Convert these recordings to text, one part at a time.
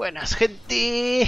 Buenas gente.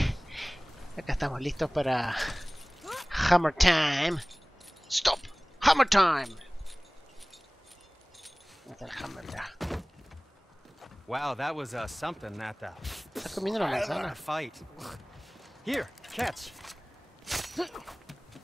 Acá estamos listos para Hammer Time. Stop. Hammer Time. ¿Dónde está el hammer ya? Wow, that was uh, something that the Está comiendo la manzana. fight. Here, catch.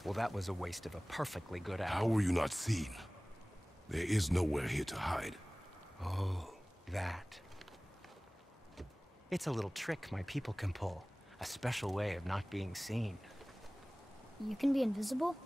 Well, that was a waste of a perfectly good hour. How were you not seen? There is nowhere here to hide. Oh, that. It's a little trick my people can pull. A special way of not being seen. You can be invisible?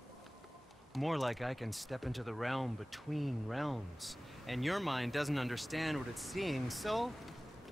More like I can step into the realm between realms. And your mind doesn't understand what it's seeing, so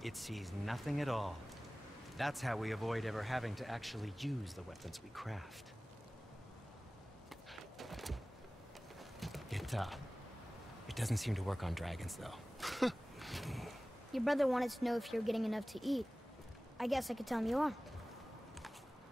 it sees nothing at all. That's how we avoid ever having to actually use the weapons we craft. It, uh, it doesn't seem to work on dragons, though. Your brother wanted to know if you're getting enough to eat. I guess I could tell him you are.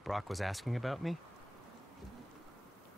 Brok was asking about me?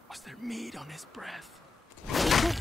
Was there meat on his breath?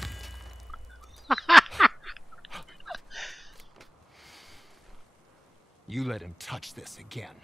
you let him touch this again.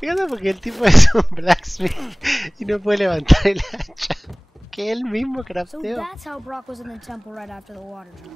Fíjate porque el tipo es un blacksmith y no puede levantar el hacha. Que él mismo So crafteó. that's how Brock was in the temple right after the water drop.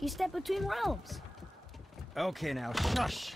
He stepped between realms. Okay, now shush.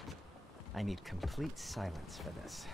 I need complete silence for this.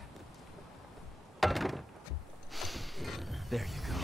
There you go.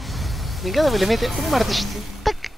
Me encanta porque le mete un martillo. ¡Tac!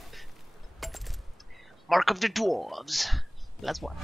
Mark of the Dwarves. Last one.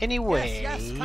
Anyway. Yes, yes,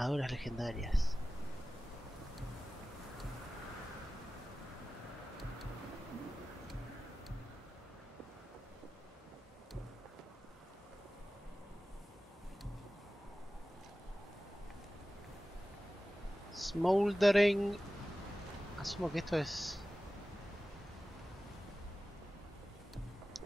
Armaduras legendarias. Smoldering. Asumo que esto es.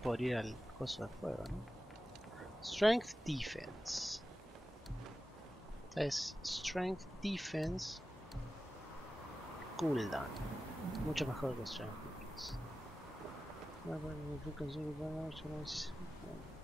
Por ir al coso de fuego, ¿no? Strength Defense. Es Strength Defense Cooldown. Mucho mejor que Strength Defense.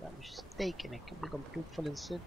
Damage, is taken. It can be complete full instead.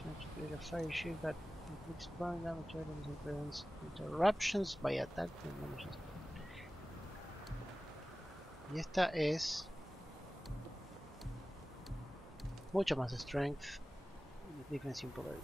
Trying to create a fire shield that inflicts burn damage items and prevents interruptions by attack and damage. Y esta es mucho más strength defense un poco de.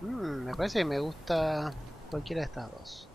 Mm, me parece que me gusta cualquiera de estas dos.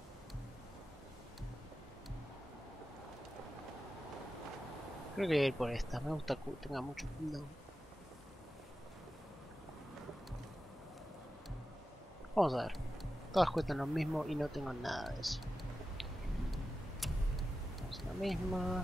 Creo que voy a ir por esta, me gusta que tenga mucho cooldown. Vamos a ver. Todas cuestan lo mismo y no tengo nada de eso. Misma.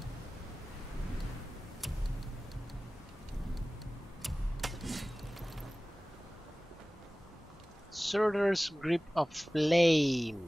Surtr's Grip of Flame.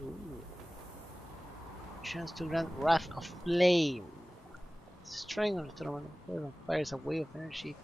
Ooh. Chance to grant Wrath of Flame. Strength of normal weapon fires a wave of energy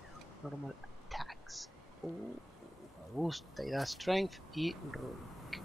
normal attacks. Ooh. Me gusta y da strength y runic.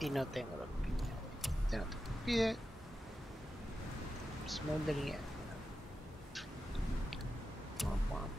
Y no tengo lo que. Tengo que pide. Smoldering End. Womp womp.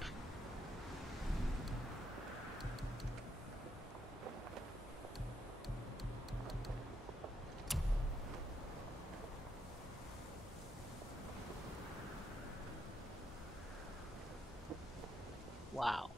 Wow.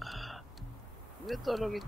Mira todo lo que.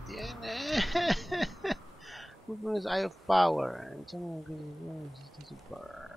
Weapons Eye of Power. and some of the- super.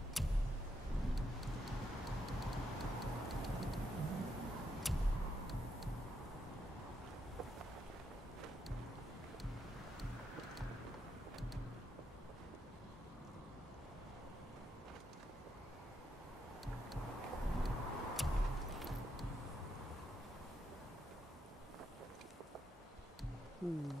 Hmm.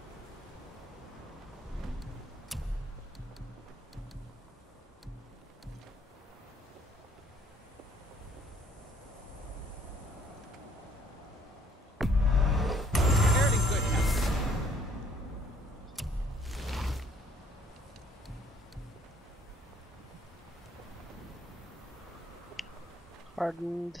Hardened.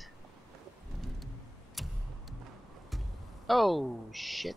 Oh shit.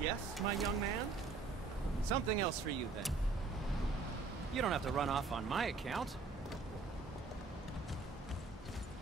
Yes, my young man? Something else for you then. You don't have to run off on my account.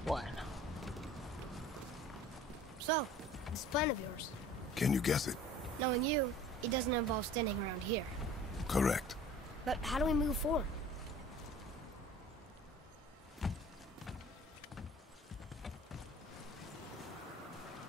Bueno. So, this plan of yours. Can you guess it? Knowing you, it doesn't involve standing around here. Correct. But how do we move forward?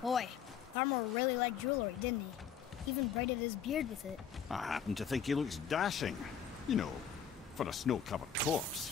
Boy, Thamur really liked jewelry, didn't he? Even braided his beard with it. I happen to think he looks dashing. You know, for a snow-covered corpse.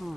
Hmm.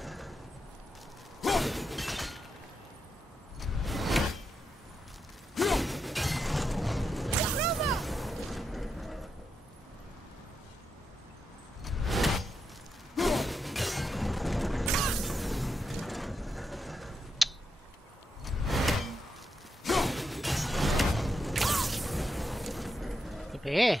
ええ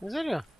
在这里。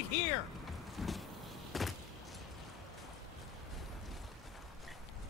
Right here!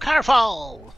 Careful!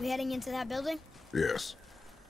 We heading into that building? Yes.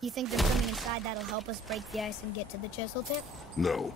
You think there's something inside that'll help us break the ice and get to the chisel tip? No.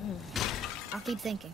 Hmm. I'll keep thinking.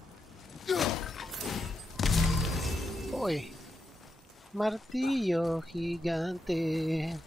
Uy. Martillo gigante.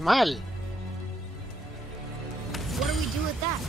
Smell. What do we do with that?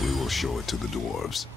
We will show it to the dwarves.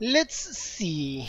Let's see.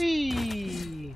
Whee!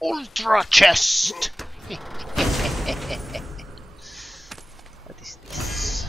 Ultra chest! what is this?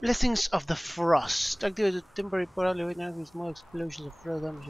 Blessings of the Frost. Activate the temporary portal with small explosions of frost damage.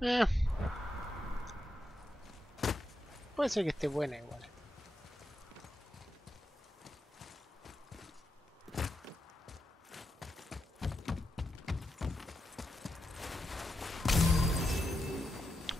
Eh. Puede ser que esté buena igual.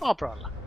Vamos a probarla.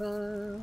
Uh,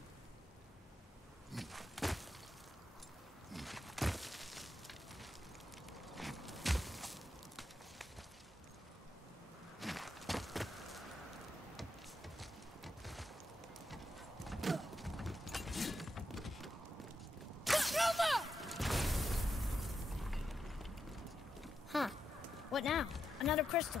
What now? Another crystal.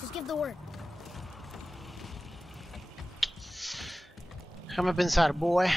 Just give the word. Come up inside, boy.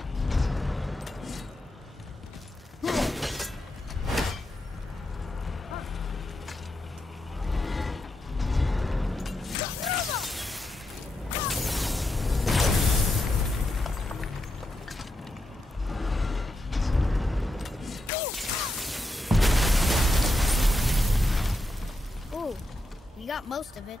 Got most of it.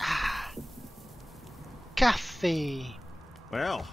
Cafe. Well,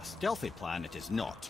a stealthy plan it is not.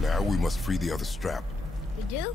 Now we must free the other strap. We do?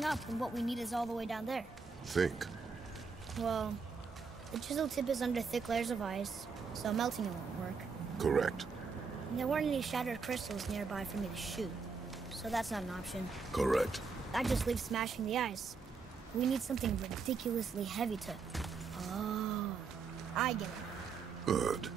Going up and what we need is all the way down there? Think. Well, the chisel tip is under thick layers of ice, so melting it won't work. Correct. And there weren't any shattered crystals nearby for me to shoot, so that's not an option. Correct. I just leave smashing the ice. We need something ridiculously heavy to. Oh, I get it.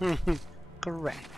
Good. Correct.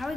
How are we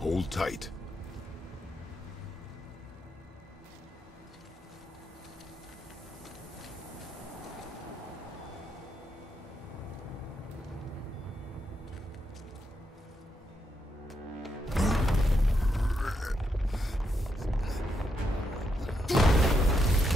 Hold tight.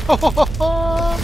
Oh,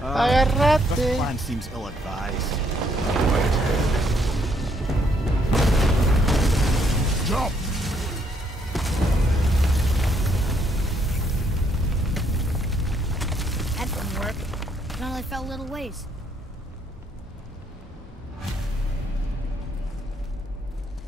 First Agarrate. plan seems ill-advised.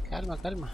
Calma, calma.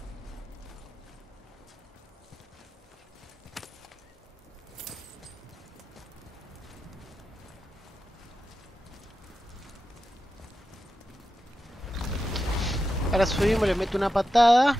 Ahora subimos, le meto una patada.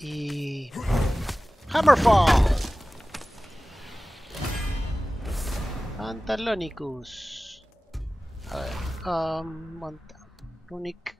Y... Hammerfall. Pantalonicus. A ver. Um, monta. Runic.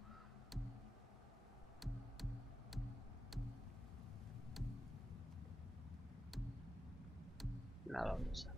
Nada, vamos a...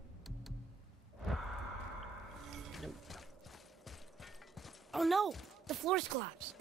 Oh no! The floor's collapsed.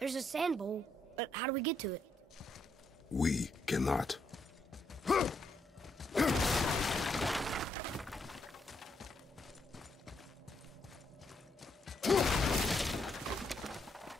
There's a sand bowl, but how do we get to it? We cannot.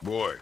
Boy.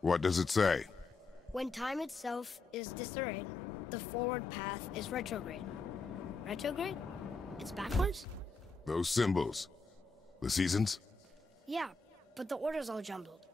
What does it say? When time itself is disarrayed, the forward path is retrograde. Retrograde? It's backwards? Those symbols. The seasons? Yeah, but the order's all jumbled.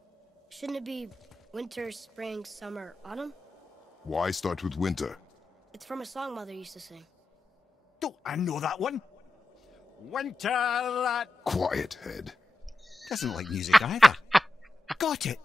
Shouldn't it be winter, spring, summer, autumn? Why start with winter? It's from a song Mother used to sing. Don't I know that one? Winter that Quiet head. doesn't like music either. Got it.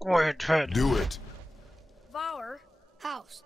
Quiet head. Do it. Vour, Haust,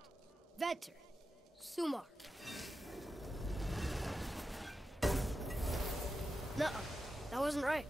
Vetr, Sumar. Nuh-uh, that wasn't right.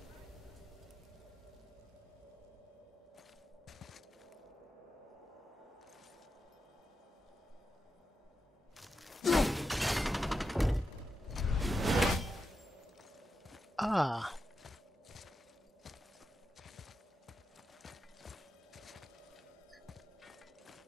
Ah.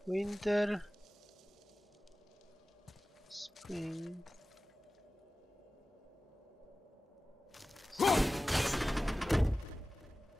Winter. Spring.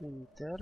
Winter.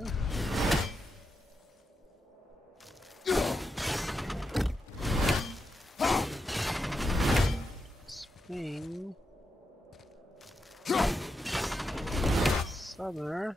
Spring. Summer.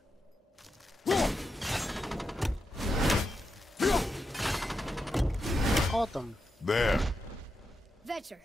Autumn. There. Vetr,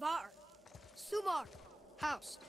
Var, Sumar, Haust.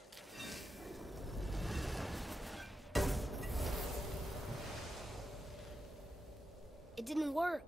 It didn't work,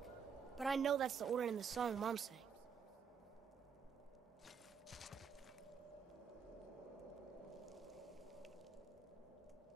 but I know that's the order in the song Mom sang.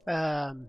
Um,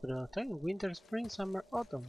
pero está en Winter, Spring, Summer, Autumn.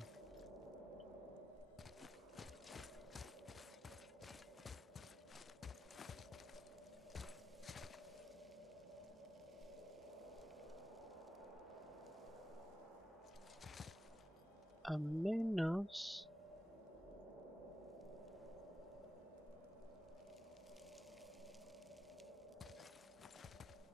A menos...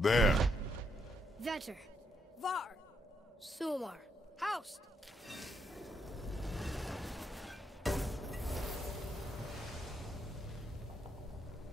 There. Vetr, Var, Sumar, Haust.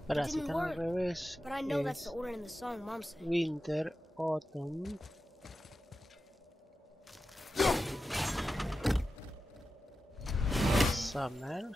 Para It si didn't están al revés, But I know that's the order in the song Mom sang. Winter, Autumn. Summer.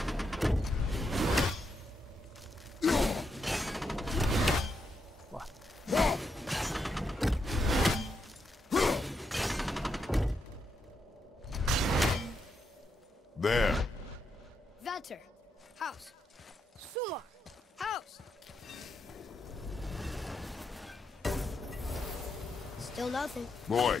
Still nothing. Boy,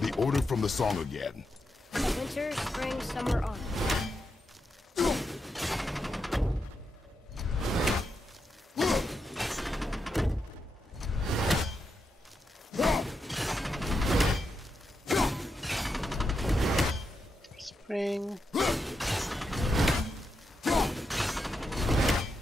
the order from the song again. Winter, spring, summer, autumn. Spring.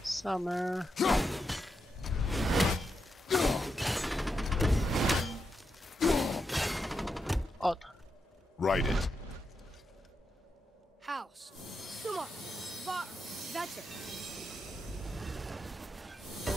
Summer. Autumn. Write it. Haust, Sumar, Var, Vetr.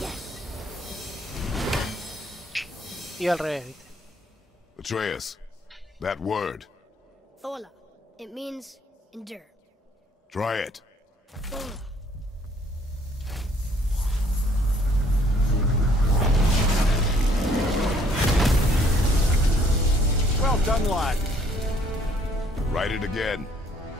Yes. Y al revés, ¿viste? Atreus, that word. Thola. It means endure. Try it. Thola. Well done, lad. Write it again.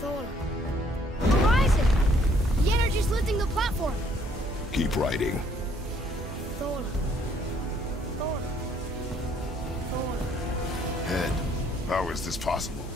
Thola. Horizon! The energy's lifting the platform. Keep writing. Thola. Thola. Thola. Head. How is this possible?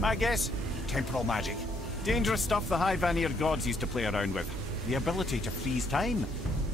My guess? Temporal magic. Dangerous stuff the High Vanir gods used to play around with. The ability to freeze time.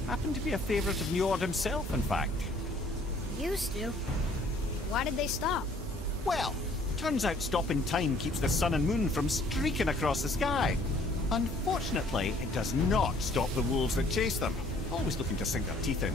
Happened to be a favorite of Njord himself, in fact. Used to. Why did they stop? Well, turns out stopping time keeps the sun and moon from streaking across the sky. Unfortunately, it does not stop the wolves that chase them, always looking to sink their teeth in.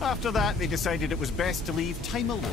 After that, they decided it was best to leave time alone.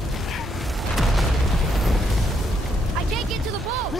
I can't get to the ball!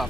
out!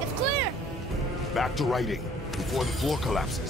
It's clear! Back to writing before the floor collapses.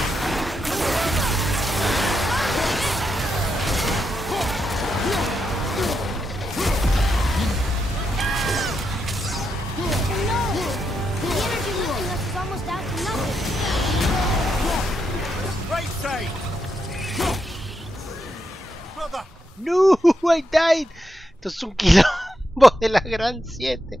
Esto es un quilombo de la gran 7.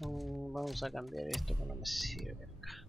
Mm, Vamos a cambiar esto que no me sirve acá.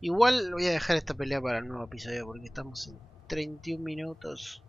Igual voy a dejar esta pelea para el nuevo episodio porque estamos en 31 minutos.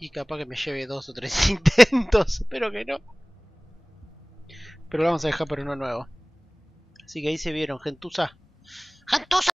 Y capaz que me lleve dos o tres intentos. Espero que no. Pero lo vamos a dejar para uno nuevo. Así que ahí se vieron, gentuza. ¡Gentuza!